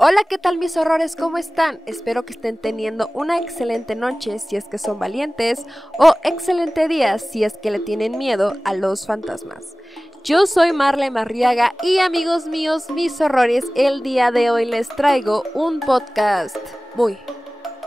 Hola, ¿qué tal mis horrores? ¿Cómo están? Espero que estén teniendo una excelente noche si es que son valientes o excelente día si es que le tienen miedo a los fantasmas. Yo soy Marle Marriaga y amigos míos, mis horrores, el día de hoy les traigo un podcast muy,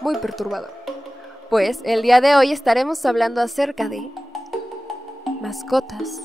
muy perturbador. Pues el día de hoy estaremos hablando acerca de mascotas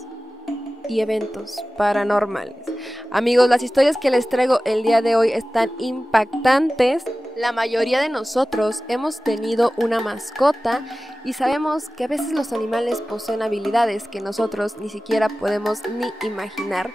y eventos paranormales. Amigos, las historias que les traigo el día de hoy están impactantes. La mayoría de nosotros hemos tenido una mascota y sabemos que a veces los animales poseen habilidades que nosotros ni siquiera podemos ni imaginar.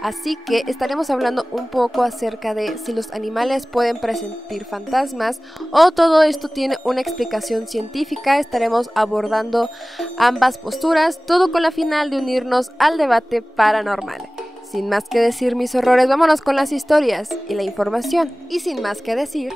Así que estaremos hablando un poco acerca de si los animales pueden presentir fantasmas o todo esto tiene una explicación científica. Estaremos abordando ambas posturas, todo con la final de unirnos al debate paranormal. Sin más que decir mis horrores, vámonos con las historias y la información. Y sin más que decir,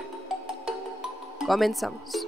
comenzamos.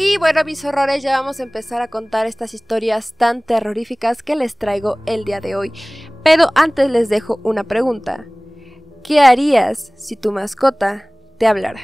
Y bueno, mis horrores, ya vamos a empezar a contar estas historias tan terroríficas que les traigo el día de hoy. Pero antes les dejo una pregunta. ¿Qué harías si tu mascota te hablara?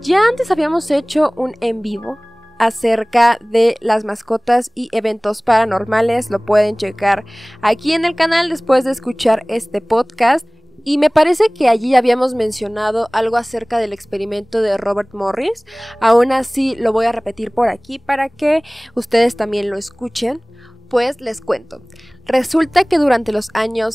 Ya antes habíamos hecho un en vivo acerca de las mascotas y eventos paranormales. Lo pueden checar aquí en el canal después de escuchar este podcast. Y me parece que allí habíamos mencionado algo acerca del experimento de Robert Morris. Aún así lo voy a repetir por aquí para que ustedes también lo escuchen. Pues les cuento. Resulta que durante los años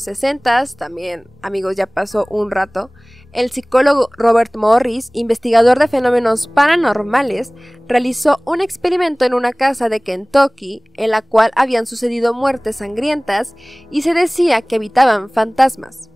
60, también amigos ya pasó un rato, el psicólogo Robert Morris, investigador de fenómenos paranormales, realizó un experimento en una casa de Kentucky en la cual habían sucedido muertes sangrientas y se decía que habitaban fantasmas.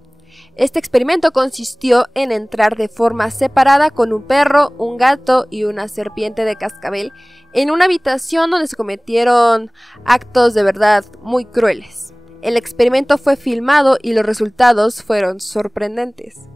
Este experimento consistió en entrar de forma separada con un perro, un gato y una serpiente de cascabel en una habitación donde se cometieron actos de verdad muy crueles. El experimento fue filmado y los resultados fueron sorprendentes.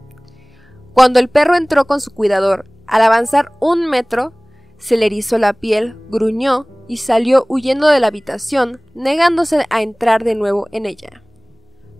Cuando el perro entró con su cuidador, al avanzar un metro, se le erizó la piel, gruñó y salió huyendo de la habitación, negándose a entrar de nuevo en ella.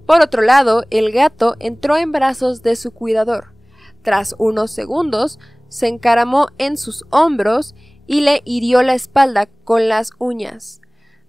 Por otro lado, el gato entró en brazos de su cuidador. Tras unos segundos, se encaramó en sus hombros y le hirió la espalda con las uñas.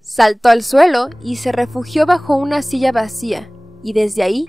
Saltó al suelo y se refugió bajo una silla vacía, y desde ahí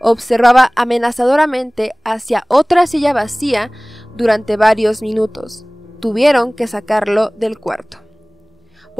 observaba amenazadoramente hacia otra silla vacía durante varios minutos. Tuvieron que sacarlo del cuarto.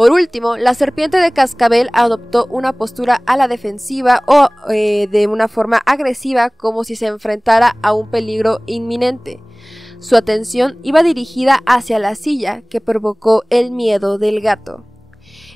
Por último, la serpiente de cascabel adoptó una postura a la defensiva o eh, de una forma agresiva como si se enfrentara a un peligro inminente. Su atención iba dirigida hacia la silla que provocó el miedo del gato.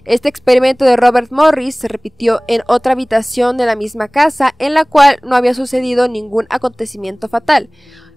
Este experimento de Robert Morris se repitió en otra habitación de la misma casa en la cual no había sucedido ningún acontecimiento fatal.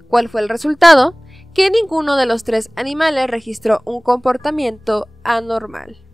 ¿Cuál fue el resultado? Que ninguno de los tres animales registró un comportamiento anormal.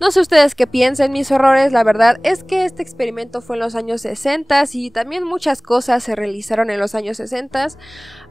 No sé ustedes qué piensan mis horrores, la verdad es que este experimento fue en los años 60 y también muchas cosas se realizaron en los años 60,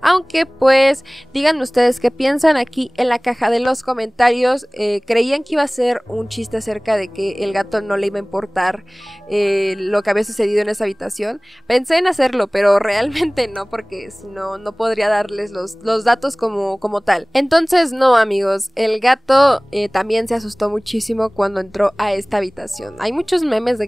aunque pues díganme ustedes qué piensan aquí en la caja de los comentarios. Eh, ¿Creían que iba a ser un chiste acerca de que el gato no le iba a importar eh, lo que había sucedido en esa habitación? Pensé en hacerlo, pero realmente no, porque si no, no podría darles los, los datos como, como tal. Entonces, no amigos, el gato eh, también se asustó muchísimo cuando entró a esta habitación. Hay muchos memes de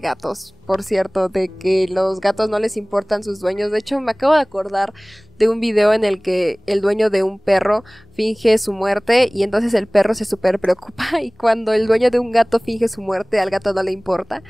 gatos, por cierto, de que los gatos no les importan sus dueños. De hecho, me acabo de acordar de un video en el que el dueño de un perro finge su muerte y entonces el perro se súper preocupa y cuando el dueño de un gato finge su muerte al gato no le importa.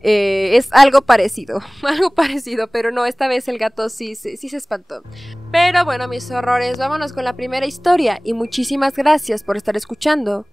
Eh, es algo parecido, algo parecido, pero no, esta vez el gato sí se espantó. Pero bueno, mis horrores, vámonos con la primera historia y muchísimas gracias por estar escuchando.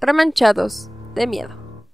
Remanchados de miedo.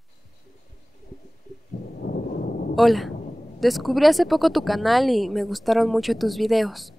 Hola, descubrí hace poco tu canal y me gustaron mucho tus videos.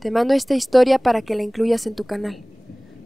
Te mando esta historia para que la incluyas en tu canal.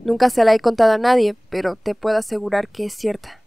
Nunca se la he contado a nadie, pero te puedo asegurar que es cierta.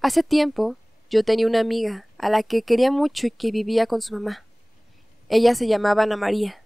Hace tiempo yo tenía una amiga a la que quería mucho y que vivía con su mamá. Ella se llamaba Ana María.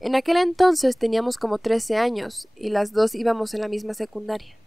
En aquel entonces teníamos como 13 años y las dos íbamos en la misma secundaria.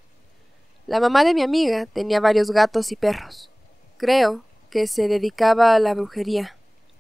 La mamá de mi amiga tenía varios gatos y perros. Creo que se dedicaba a la brujería.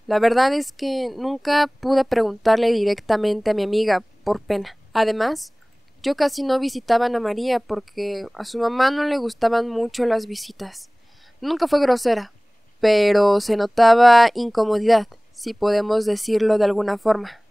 La verdad es que nunca pude preguntarle directamente a mi amiga por pena. Además, yo casi no visitaba a Ana María porque a su mamá no le gustaban mucho las visitas. Nunca fue grosera, pero se notaba incomodidad, si podemos decirlo de alguna forma.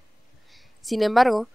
Sin embargo,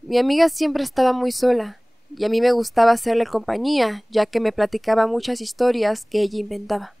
mi amiga siempre estaba muy sola, y a mí me gustaba hacerle compañía, ya que me platicaba muchas historias que ella inventaba.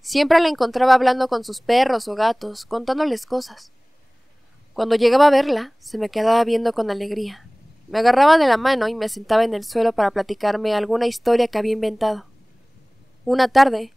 Siempre la encontraba hablando con sus perros o gatos, contándoles cosas. Cuando llegaba a verla, se me quedaba viendo con alegría. Me agarraba de la mano y me sentaba en el suelo para platicarme alguna historia que había inventado. Una tarde,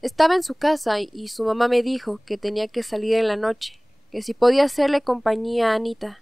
estaba en su casa y su mamá me dijo que tenía que salir en la noche, que si podía hacerle compañía a Anita.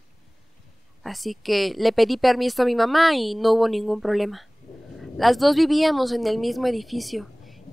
Así que le pedí permiso a mi mamá y no hubo ningún problema. Las dos vivíamos en el mismo edificio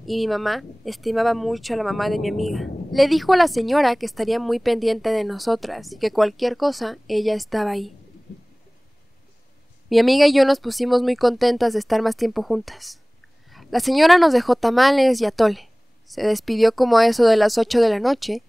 y mi mamá estimaba mucho a la mamá de mi amiga. Le dijo a la señora que estaría muy pendiente de nosotras y que cualquier cosa ella estaba ahí. Mi amiga y yo nos pusimos muy contentas de estar más tiempo juntas. La señora nos dejó tamales y atole. Se despidió como a eso de las ocho de la noche,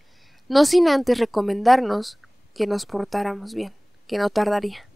no sin antes recomendarnos que nos portáramos bien, que no tardaría.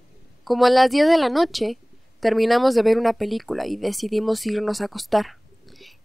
Como a las diez de la noche, terminamos de ver una película y decidimos irnos a acostar.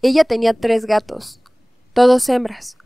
Ella tenía tres gatos, todos hembras,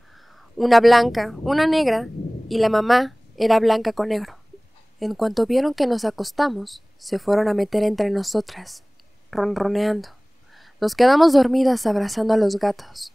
una blanca, una negra, y la mamá era blanca con negro. En cuanto vieron que nos acostamos, se fueron a meter entre nosotras, ronroneando. Nos quedamos dormidas abrazando a los gatos.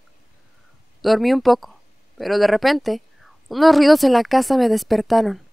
Dormí un poco, pero de repente unos ruidos en la casa me despertaron.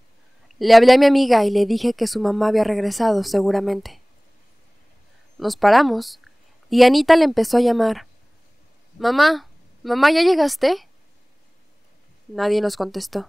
Le hablé a mi amiga y le dije que su mamá había regresado, seguramente. Nos paramos, y Anita le empezó a llamar, Mamá, mamá, ¿ya llegaste? Nadie nos contestó.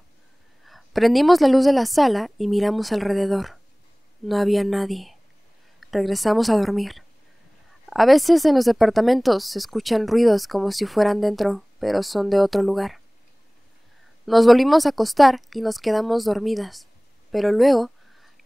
Prendimos la luz de la sala y miramos alrededor. No había nadie. Regresamos a dormir. A veces en los departamentos se escuchan ruidos como si fueran dentro, pero son de otro lugar. Nos volvimos a acostar y nos quedamos dormidas, pero luego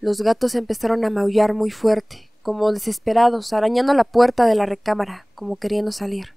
los gatos empezaron a maullar muy fuerte, como desesperados, arañando la puerta de la recámara, como queriendo salir.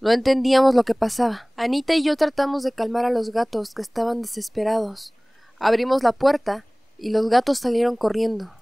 No entendíamos lo que pasaba. Anita y yo tratamos de calmar a los gatos que estaban desesperados. Abrimos la puerta y los gatos salieron corriendo.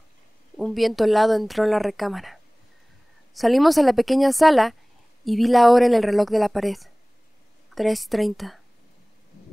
Un viento helado entró en la recámara. Salimos a la pequeña sala y vi la hora en el reloj de la pared. Tres treinta.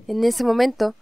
En ese momento,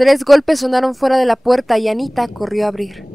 tres golpes sonaron fuera de la puerta y Anita corrió a abrir.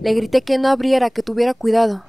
Le grité que no abriera, que tuviera cuidado.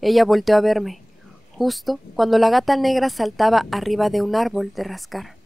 Ella volteó a verme justo cuando la gata negra saltaba arriba de un árbol de rascar.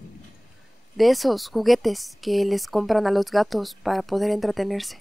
De esos juguetes que les compran a los gatos para poder entretenerse.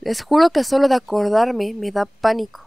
Les juro que solo de acordarme me da pánico.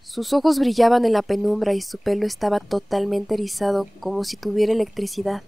Sus ojos brillaban en la penumbra y su pelo estaba totalmente erizado como si tuviera electricidad.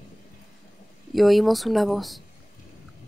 Y oímos una voz,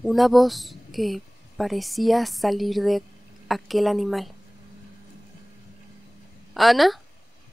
una voz que parecía salir de aquel animal. Ana,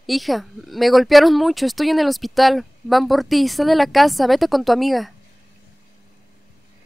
Hija, me golpearon mucho, estoy en el hospital. Van por ti, sal de la casa, vete con tu amiga.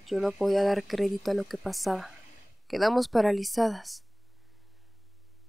Yo no podía dar crédito a lo que pasaba. Quedamos paralizadas.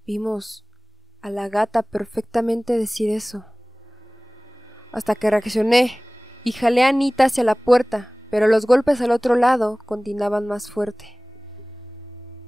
Vimos a la gata perfectamente decir eso. Hasta que reaccioné y jalé a Anita hacia la puerta, pero los golpes al otro lado continuaban más fuerte.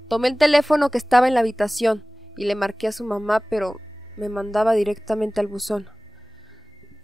Tomé el teléfono que estaba en la habitación y le marqué a su mamá, pero me mandaba directamente al buzón.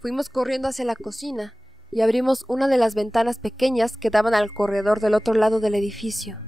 Fuimos corriendo hacia la cocina y abrimos una de las ventanas pequeñas que daban al corredor del otro lado del edificio,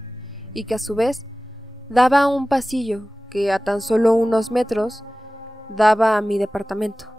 y que a su vez daba a un pasillo que a tan solo unos metros daba a mi departamento.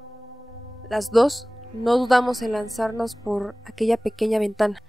Las dos no dudamos en lanzarnos por aquella pequeña ventana,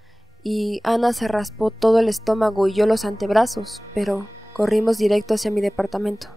y Ana se raspó todo el estómago y yo los antebrazos, pero corrimos directo hacia mi departamento.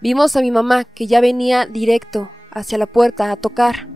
Vimos a mi mamá que ya venía directo hacia la puerta a tocar,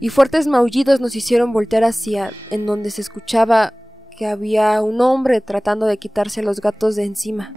y fuertes maullidos nos hicieron voltear hacia en donde se escuchaba que había un hombre tratando de quitarse a los gatos de encima.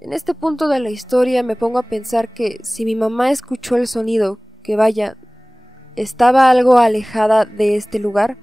En este punto de la historia me pongo a pensar que si mi mamá escuchó el sonido, que vaya, estaba algo alejada de este lugar,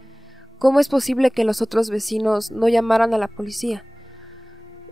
¿cómo es posible que los otros vecinos no llamaran a la policía?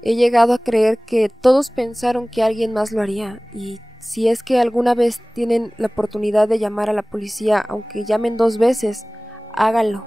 He llegado a creer que todos pensaron que alguien más lo haría y si es que alguna vez tienen la oportunidad de llamar a la policía, aunque llamen dos veces, háganlo.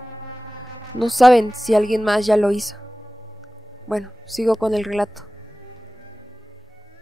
No saben si alguien más ya lo hizo. Bueno, sigo con el relato.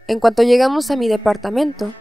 En cuanto llegamos a mi departamento,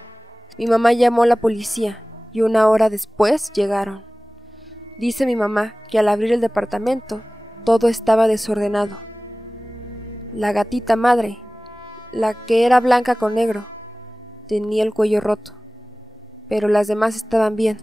mi mamá llamó a la policía y una hora después llegaron. Dice mi mamá que al abrir el departamento todo estaba desordenado. La gatita madre, la que era blanca con negro, tenía el cuello roto, pero las demás estaban bien.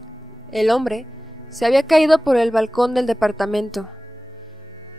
El hombre se había caído por el balcón del departamento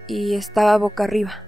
y estaba boca arriba.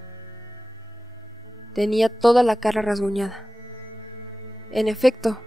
Tenía toda la cara rasguñada. En efecto,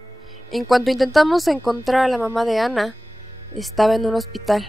en cuanto intentamos encontrar a la mamá de Ana, estaba en un hospital.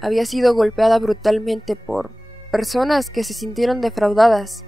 Había sido golpeada brutalmente por personas que se sintieron defraudadas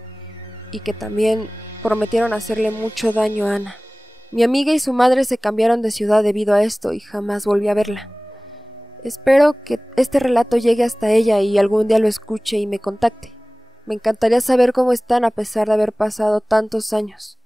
y que también prometieron hacerle mucho daño a Ana. Mi amiga y su madre se cambiaron de ciudad debido a esto y jamás volví a verla. Espero que este relato llegue hasta ella y algún día lo escuche y me contacte. Me encantaría saber cómo están a pesar de haber pasado tantos años.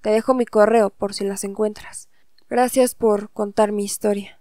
Te dejo mi correo por si las encuentras. Gracias por contar mi historia.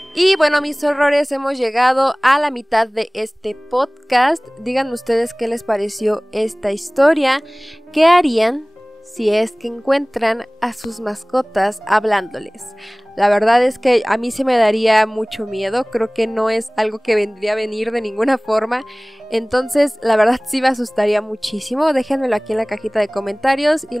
Y bueno, mis horrores, hemos llegado a la mitad de este podcast. Díganme ustedes qué les pareció esta historia. ¿Qué harían si es que encuentran a sus mascotas hablándoles. La verdad es que a mí se me daría mucho miedo, creo que no es algo que vendría a venir de ninguna forma, entonces la verdad sí me asustaría muchísimo, déjenmelo aquí en la cajita de comentarios y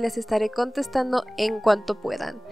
les estaré contestando en cuanto puedan.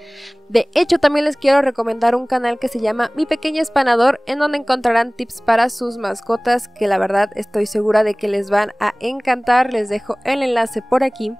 De hecho también les quiero recomendar un canal que se llama Mi Pequeño Espanador en donde encontrarán tips para sus mascotas que la verdad estoy segura de que les van a encantar, les dejo el enlace por aquí.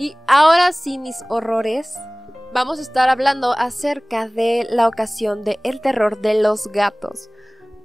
Y ahora sí, mis horrores, vamos a estar hablando acerca de la ocasión de el terror de los gatos.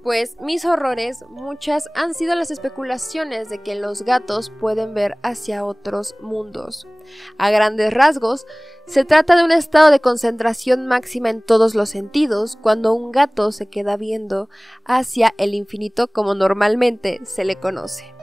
Pues mis horrores, muchas han sido las especulaciones de que los gatos pueden ver hacia otros mundos. A grandes rasgos, se trata de un estado de concentración máxima en todos los sentidos cuando un gato se queda viendo hacia el infinito como normalmente se le conoce.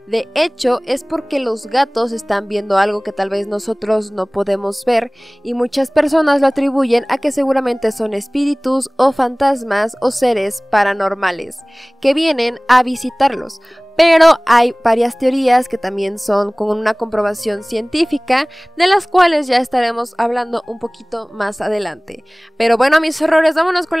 De hecho, es porque los gatos están viendo algo que tal vez nosotros no podemos ver y muchas personas lo atribuyen a que seguramente son espíritus o fantasmas o seres paranormales que vienen a visitarlos. Pero hay varias teorías que también son con una comprobación científica, de las cuales ya estaremos hablando un poquito más adelante. Pero bueno, mis horrores, vámonos con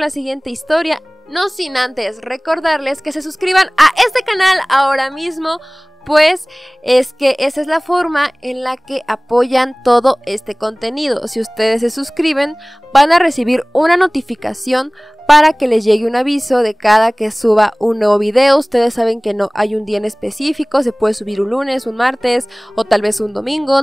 la siguiente historia. No sin antes recordarles que se suscriban a este canal ahora mismo pues es que esa es la forma en la que apoyan todo este contenido. Si ustedes se suscriben, van a recibir una notificación para que les llegue un aviso de cada que suba un nuevo video. Ustedes saben que no hay un día en específico, se puede subir un lunes, un martes o tal vez un domingo,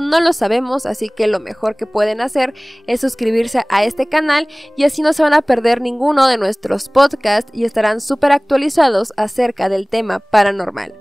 no lo sabemos, así que lo mejor que pueden hacer es suscribirse a este canal y así no se van a perder ninguno de nuestros podcasts y estarán súper actualizados acerca del tema paranormal.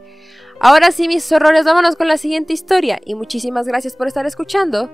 Ahora sí, mis horrores, vámonos con la siguiente historia y muchísimas gracias por estar escuchando.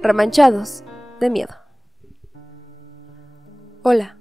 Remanchados de miedo. Hola.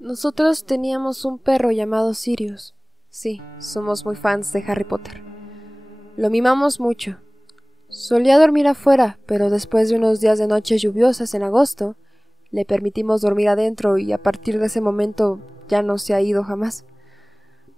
Nosotros teníamos un perro llamado Sirius. Sí, somos muy fans de Harry Potter. Lo mimamos mucho. Solía dormir afuera, pero después de unos días de noches lluviosas en agosto, le permitimos dormir adentro y a partir de ese momento ya no se ha ido jamás.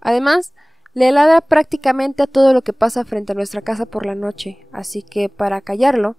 Además, le ladra prácticamente a todo lo que pasa frente a nuestra casa por la noche, así que para callarlo,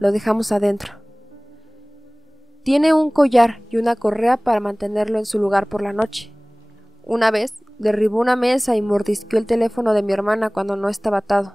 lo dejamos adentro. Tiene un collar y una correa para mantenerlo en su lugar por la noche. Una vez derribó una mesa y mordisqueó el teléfono de mi hermana cuando no estaba atado.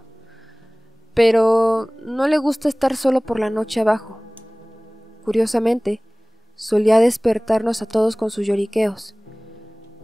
Pero no le gusta estar solo por la noche abajo. Curiosamente, solía despertarnos a todos con sus lloriqueos.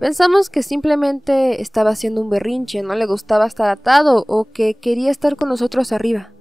Pensamos que simplemente estaba haciendo un berrinche, no le gustaba estar atado o que quería estar con nosotros arriba.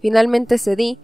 Finalmente cedí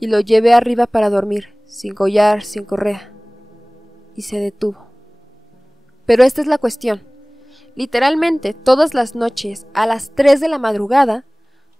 y lo llevé arriba para dormir, sin collar, sin correa. Y se detuvo. Pero esta es la cuestión. Literalmente, todas las noches, a las 3 de la madrugada,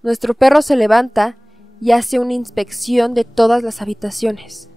nuestro perro se levanta y hace una inspección de todas las habitaciones.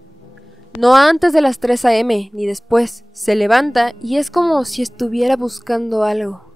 No antes de las 3 a.m. ni después. Se levanta y es como si estuviera buscando algo.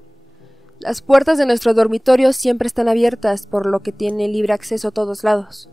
Las puertas de nuestro dormitorio siempre están abiertas, por lo que tiene libre acceso a todos lados.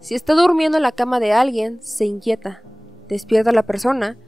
Si está durmiendo en la cama de alguien, se inquieta, despierta a la persona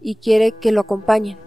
y quiere que lo acompañen.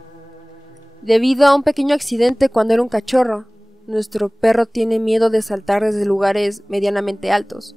Debido a un pequeño accidente cuando era un cachorro, nuestro perro tiene miedo de saltar desde lugares medianamente altos,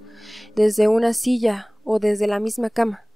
desde una silla o desde la misma cama.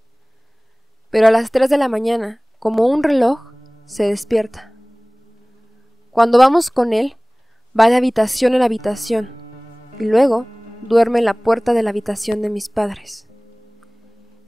Pero a las 3 de la mañana, como un reloj, se despierta. Cuando vamos con él, va de habitación en habitación y luego duerme en la puerta de la habitación de mis padres.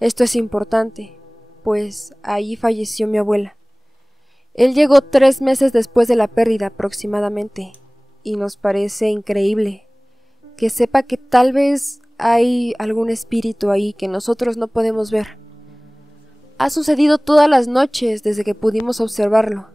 Esto es importante, pues ahí falleció mi abuela. Él llegó tres meses después de la pérdida aproximadamente, y nos parece increíble que sepa que tal vez hay algún espíritu ahí que nosotros no podemos ver. Ha sucedido todas las noches desde que pudimos observarlo.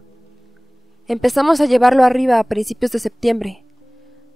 Empezamos a llevarlo arriba a principios de septiembre.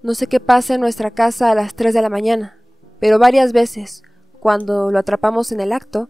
No sé qué pasa en nuestra casa a las 3 de la mañana, pero varias veces, cuando lo atrapamos en el acto,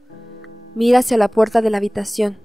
mira hacia la puerta de la habitación.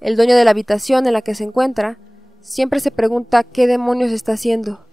El dueño de la habitación en la que se encuentra siempre se pregunta qué demonios está haciendo.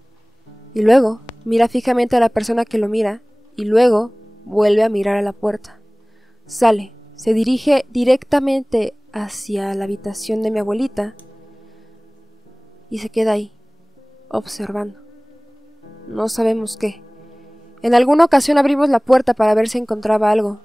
Y luego mira fijamente a la persona que lo mira y luego vuelve a mirar a la puerta. Sale, se dirige directamente hacia la habitación de mi abuelita y se queda ahí, observando. No sabemos qué. En alguna ocasión abrimos la puerta para ver si encontraba algo,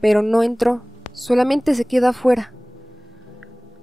pero no entró, solamente se queda afuera.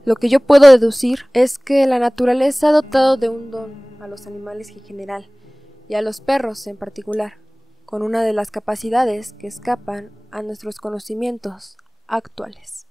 Lo que yo puedo deducir es que la naturaleza ha dotado de un don a los animales en general y a los perros en particular, con una de las capacidades que escapan a nuestros conocimientos actuales.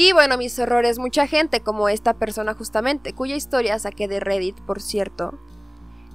Y bueno, mis horrores, mucha gente como esta persona justamente, cuya historia saqué de Reddit, por cierto,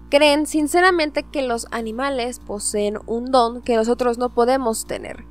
creen sinceramente que los animales poseen un don que nosotros no podemos tener,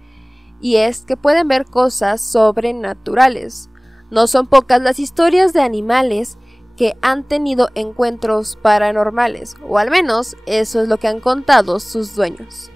y es que pueden ver cosas sobrenaturales. No son pocas las historias de animales que han tenido encuentros paranormales, o al menos eso es lo que han contado sus dueños.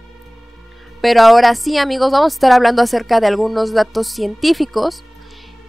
Pero ahora sí amigos, vamos a estar hablando acerca de algunos datos científicos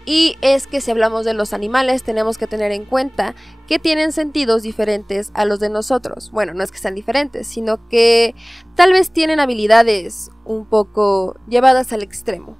y es que si hablamos de los animales tenemos que tener en cuenta que tienen sentidos diferentes a los de nosotros. Bueno, no es que sean diferentes, sino que tal vez tienen habilidades un poco llevadas al extremo.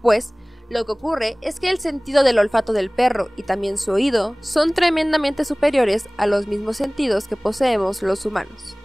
Pues lo que ocurre es que el sentido del olfato del perro y también su oído son tremendamente superiores a los mismos sentidos que poseemos los humanos.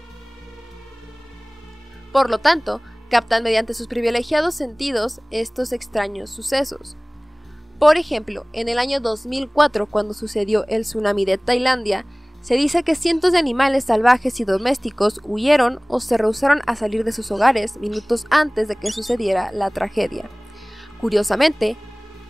Por lo tanto, captan mediante sus privilegiados sentidos estos extraños sucesos, por ejemplo, en el año 2004, cuando sucedió el tsunami de Tailandia, se dice que cientos de animales salvajes y domésticos huyeron o se rehusaron a salir de sus hogares minutos antes de que sucediera la tragedia. Curiosamente,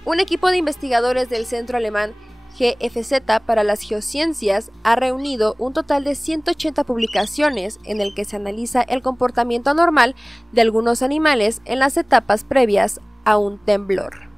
un equipo de investigadores del centro alemán GFZ para las geociencias ha reunido un total de 180 publicaciones en el que se analiza el comportamiento anormal de algunos animales en las etapas previas a un temblor.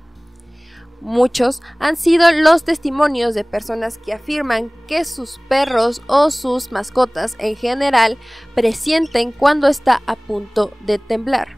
Muchos han sido los testimonios de personas que afirman que sus perros o sus mascotas en general presienten cuando está a punto de temblar.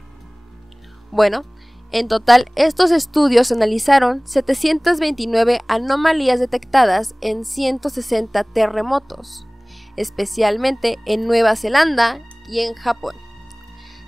Bueno, en total estos estudios analizaron 729 anomalías detectadas en 160 terremotos, especialmente en Nueva Zelanda y en Japón.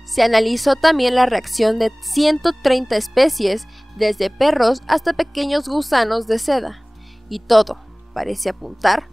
Se analizó también la reacción de 130 especies desde perros hasta pequeños gusanos de seda, y todo parece apuntar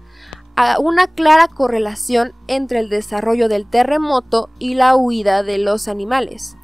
a una clara correlación entre el desarrollo del terremoto y la huida de los animales.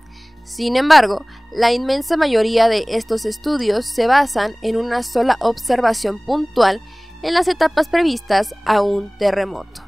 Sin embargo, la inmensa mayoría de estos estudios se basan en una sola observación puntual en las etapas previstas a un terremoto.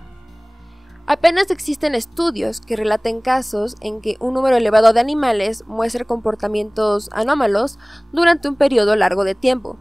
Apenas existen estudios que relaten casos en que un número elevado de animales muestre comportamientos anómalos durante un periodo largo de tiempo.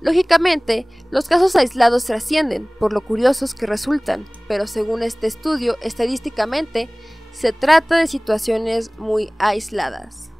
Lógicamente, los casos aislados trascienden por lo curiosos que resultan, pero según este estudio, estadísticamente, se trata de situaciones muy aisladas.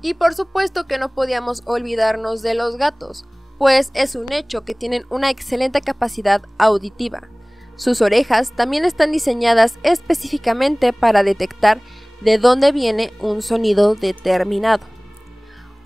Y por supuesto que no podíamos olvidarnos de los gatos, pues es un hecho que tienen una excelente capacidad auditiva Sus orejas también están diseñadas específicamente para detectar de dónde viene un sonido determinado.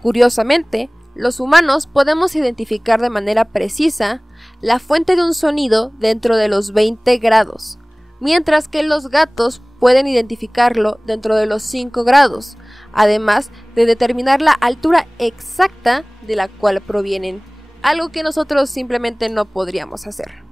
Curiosamente, los humanos podemos identificar de manera precisa la fuente de un sonido dentro de los 20 grados, mientras que los gatos pueden identificarlo dentro de los 5 grados, además de determinar la altura exacta de la cual provienen, algo que nosotros simplemente no podríamos hacer.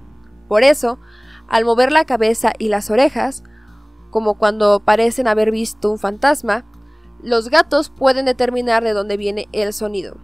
Por eso, al mover la cabeza y las orejas, como cuando parecen haber visto un fantasma, los gatos pueden determinar de dónde viene el sonido.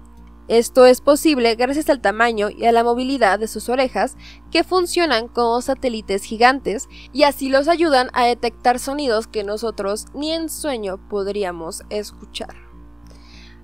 Esto es posible gracias al tamaño y a la movilidad de sus orejas que funcionan como satélites gigantes y así los ayudan a detectar sonidos que nosotros ni en sueño podríamos escuchar.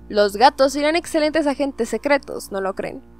Los gatos serían excelentes agentes secretos, ¿no lo creen?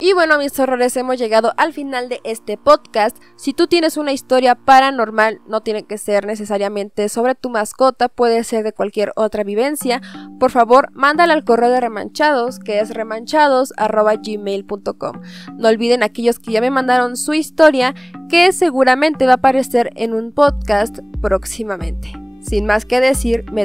Y bueno, mis horrores, hemos llegado al final de este podcast. Si tú tienes una historia paranormal, no tiene que ser necesariamente sobre tu mascota, puede ser de cualquier otra vivencia. Por favor, mándala al correo de remanchados, que es remanchados.gmail.com. No olviden aquellos que ya me mandaron su historia, que seguramente va a aparecer en un podcast próximamente. Sin más que decir, me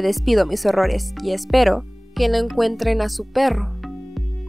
despido mis horrores y espero que no encuentren a su perro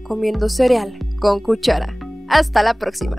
comiendo cereal con cuchara. Hasta la próxima.